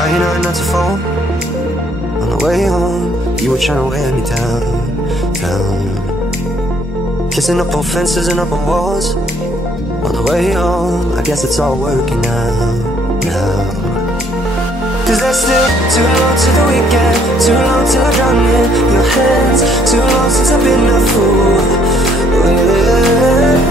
Trying hard not to fall. On the way home, you were trying to wear me down, down. Kissing up on fences and up on walls. On the way home, I guess it's all working out now. Cause there's still too long to the weekend Too long till I drown in your hands Too long since I've been a fool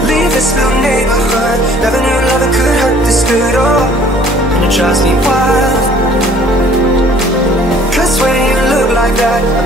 Leave this little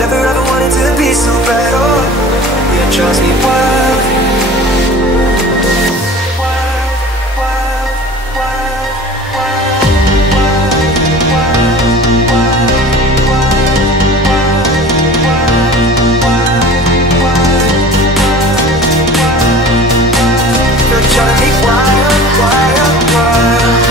never ever wanted to be so bad Oh, it drives me wild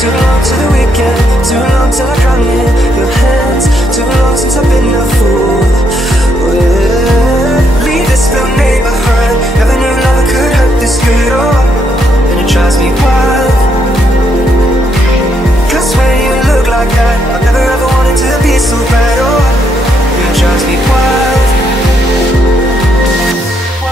Too long to the weekend, too long I come in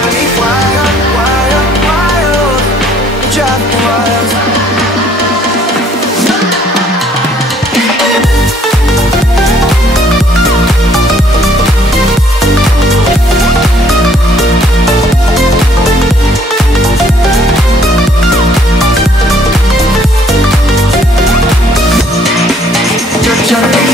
underneath.